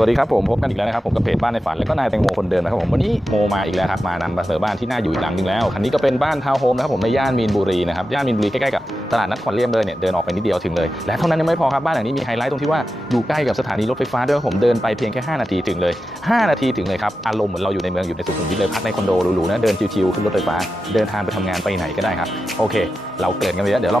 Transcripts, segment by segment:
วัสดีครับผมพบกันอีกแล้วนะครับผมกับเพจบ้านในฝันแล้วก็นายแตงโมคนเดิมนะครับผมวันนี้โมมาอีกแล้วครับมานำมาเสนอบ้านที่น่าอยู่อีกหลังนึงแล้วคันนี้ก็เป็นบ้านทาวน์โฮมนะครับผมในย่านมีนบุรีนะครับย่านมีนบุรีใกล้ๆกับตลาดนัดขวัญเลี่ยมเลยเนี่ยเดินออกไปนิดเดียวถึงเลย และเท่านั้นยังไม่พอครับบ้านหลังนี้มีไฮไลท์ตรงที่ว่าอยู่ใกล้กับสถานีรถไฟฟ้าด้วยผมเดินไปเพียงแค่ 5 นาทีถึงเลย 5 นาทีถึงเลยครับอารมณ์เหมือนเราอยู่ในเมืองอยู่ในสุขุมวิทเลยพักในคอนโดหรูๆนะเดินชิวๆขึ้นรถไฟฟ้าเดินทางไปทำงานไปไหนก็ได้ครับโอเค เราเกริดกันไปแล้วเดี๋ยวเรา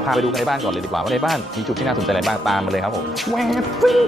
พาไปดูในบ้านก่อนเลยดีกว่าว่าในบ้านมีจุดที่น่าสนใจอะไรบ้างตามมาเลยครับผมแหว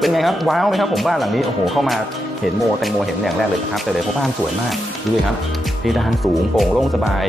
เป็นไงครับว้าวไหมครับผมบ้านหลังนี้โอ้โหเามาเห็นโมแตงโมเห็นอย่างแรกเลยประทับใจเลยเพราะบ้านสวยมากดูเลยครับเพดานสูงโปร่งโล่งสบาย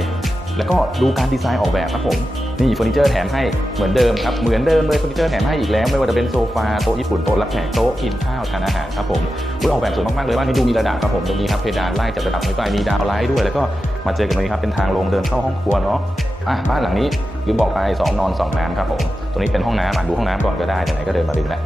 แล้วก็ดูการดีไซน์ออกแบบครับผมนี่เฟอร์นิเจอร์แถมให้เหมือนเดิมครับเหมือนเดิมเลยเฟอร์นิเจอร์แถมให้อีกแล้ว ไม่ว่าจะเป็นโซฟาโต๊ะญี่ปุ่นโต๊ะรับแขกโต๊ะกินข้าวทานอาหารครับผมอุ๊ยออกแบบสวยมากๆเลยบ้านนี้ดูมีระดับครับผมตรงนี้ครับเพดานไล่จากระดับนี้ไปมีดาวไลท์ด้วย แล้วก็มาเจอกันตรงนี้ครับเป็นทางลงเดินเข้าห้องครัวเนาะอะบ้านหลังนี้ลืมบอกไปสองนอนสองน้ำครับผมตรงนี้เป็นห้องน้ำอะดูห้องน้ำก่อนก็ได้แต่ไหนก็เดินมาดึงแล้ว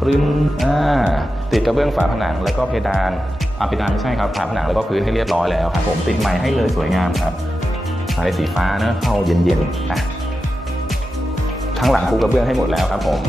ปรึ้มอ่าติดกระเบื้องฝาผนังแล้วก็เพดานอะเพดานไม่ใช่ครับฝาผนังแล้วก็พื้นให้เรียบร้อยแล้วครับผมติดใหม่ให้เลยสวยงามครับสายสีฟ้าเนอะเข้าเย็นๆนะทั้งหลังปูกระเบื้องให้หมดแล้วครับผม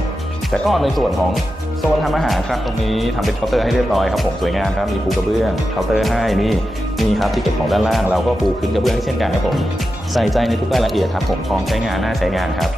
แต่ก็ในส่วนของโซนทำอาหารครับตรงนี้ทำเป็นเคาน์เตอร์ให้เรียบร้อยครับผมสวยงามครับมีปูกระเบื้องเคาน์เตอร์ให้นี่นี่ครับที่เก็บของด้านล่างเราก็ปูพื้นกระเบื้องเช่นกันครับผมใส่ใจในทุกรายละเอียดครับผมพร้อมใช้งานน่าใช้งานครับ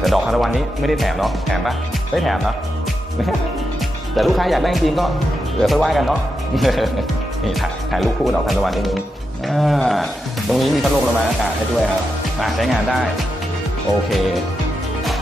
แต่ดอกคาราวันนี้ไม่ได้แถมเนาะแถมปะไม่แถมเนาะ แต่ลูกค้าอยากได้จริงก็เดี๋ยวค่อยว่ากันเนาะนี่ถ่ายถ่ายรูปคู่ดอกทานตะวันนิดนึงอ่าตรงนี้มีพัดลมระบายอากาศให้ด้วยครับใช้งานได้ โอเค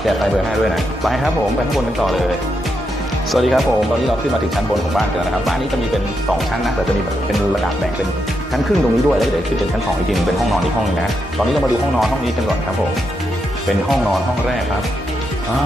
แจกไฟเบอร์ให้ด้วยนะไปครับผมไปข้างบนกันต่อเลย สวัสดีครับผมตอนนี้เราขึ้นมาถึงชั้นบนของบ้านกันแล้วนะครับบ้านนี้จะมีเป็น 2 ชั้นนะแต่จะมีเป็นระดับแบ่งเป็นชั้นครึ่งตรงนี้ด้วยแล้วเดี๋ยวขึ้นเป็นชั้นสองอีกทีนึงเป็นห้องนอนอีกห้องหนึงนะตอนนี้เรามาดูห้องนอนห้องนี้กันก่อนครับผมเป็นห้องนอนห้องแรกครับ อ่า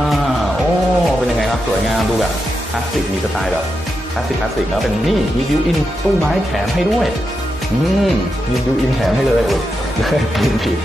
โอ้ เป็นยังไงครับ สวยงามดูแบบคลาสสิกมีสไตล์แบบคลาสสิกคลาสสิกแล้วเป็นนี่มีบิวอินตู้ไม้แถมให้ด้วย อืมมีบิวอินแถมให้เลยโอ้ยยินผิด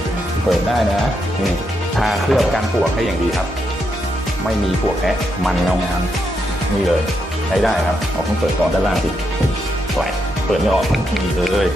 เปิดได้นะนี่ทาเคลือบกันปวกให้อย่างดีครับ ไม่มีปวกแอะมันเงางามนี่เลยใช้ได้ครับออกต้องเปิดก่อนด้านล่างสิปล่อยเปิดไม่ออกนี่เลย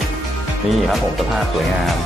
นี่ครับผมสภาพสวยงาม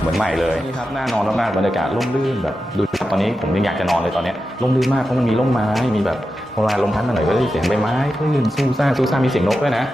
เหมือนใหม่เลยนี่ครับน่านอนมากๆบรรยากาศร่มรื่นแบบดูตอนนี้ผมยังอยากจะนอนเลยตอนนี้ร่มรื่นมากเพราะมันมีร่มไม้มีแบบเวลาลมพัดมาหน่อยก็ได้เสียงใบไม้คลื่นสู้ซ่าสู้ซ่ามีเสียงนกด้วยนะ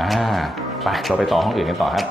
อ่าไปเราไปต่อห้องอื่นกันต่อครับ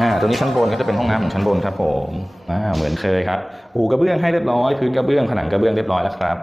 อ่าตัวนี้ชั้นบนก็จะเป็นห้องน้ำของชั้นบนครับผมอ่าเหมือนเคยครับปูกระเบื้องให้เรียบร้อยพื้นกระเบื้องผนังกระเบื้องเรียบร้อยแล้วครับ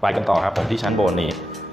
ไปกันต่อครับผมที่ชั้นบนนี้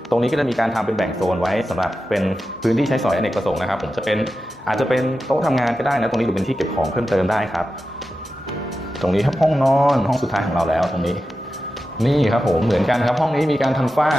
ตรงนี้ก็จะมีการทำเป็นแบ่งโซนไว้สำหรับเป็นพื้นที่ใช้สอยอเนกประสงค์นะครับผมจะเป็นอาจจะเป็นโต๊ะทำงานก็ได้นะตรงนี้หรือเป็นที่เก็บของเพิ่มเติมได้ครับ ตรงนี้ครับห้องนอนห้องสุดท้ายของเราแล้วตรงนี้ นี่ครับผมเหมือนกันครับห้องนี้มีการทำฝ้า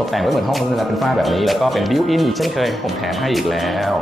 ตกแต่งไว้เหมือนห้องนู้นเลยนะเป็นฝ้าแบบนี้ แล้วก็เป็นบิวอินอีกเช่นเคยผมแถมให้อีกแล้ว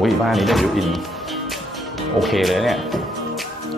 อุ้ยบ้านนี้ได้บิวอินโอเคเลยเนี่ย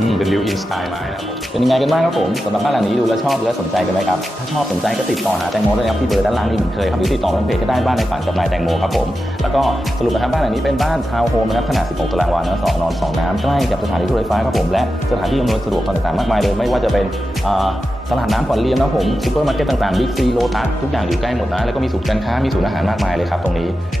อืม เป็นบิวอินสไตล์ไม้นะครับผมเป็นยังไงกันบ้างครับผมสำหรับบ้านหลังนี้ดูแล้วชอบและสนใจกันไหมครับ ถ้าชอบสนใจก็ติดต่อหาแตงโมได้นะครับที่เบอร์ด้านล่างนี้เหมือนเคยครับหรือติดต่อทางเพจก็ได้บ้านในฝันกับนายแตงโมครับผมแล้วก็สรุปนะครับบ้านหลังนี้เป็นบ้านทาวน์โฮมนะครับขนาด 16 ตารางวานะสองนอนสองน้ำใกล้กับสถานีรถไฟฟ้าครับผมและสถานที่อำนวยสะดวกต่างๆมากมายเลยไม่ว่าจะเป็นอ่า ตลาดน้ำก่อนเรียนนะผมซูเปอร์มาร์เก็ตต่างๆบิ๊กซีโลตัสทุกอย่างอยู่ใกล้หมดนะ แล้วก็มีศูนย์การค้ามีศูนย์อาหารมากมายเลยครับตรงนี้ แ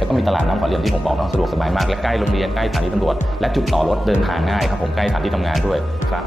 ล้วก็มีตลาดน้ำก่อนเรียนที่ผมบอกเนาะสะดวกสบายมากและใกล้โรงเรียนใกล้สถานีตำรวจและจุดต่อรถเดินทางง่ายครับผมใกล้สถานที่ทำงานด้วยครับ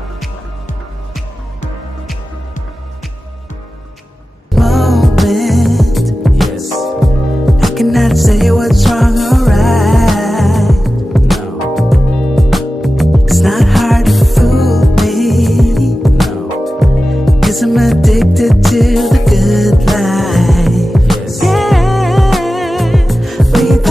I'm addicted to the good life.